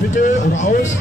Bitte oder aus.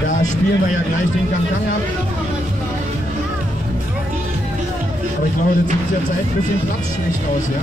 Da spielen wir ja gleich den Kang-Kang ab. Aber ich glaube, das sieht jetzt ein bisschen platzschlecht aus, ja?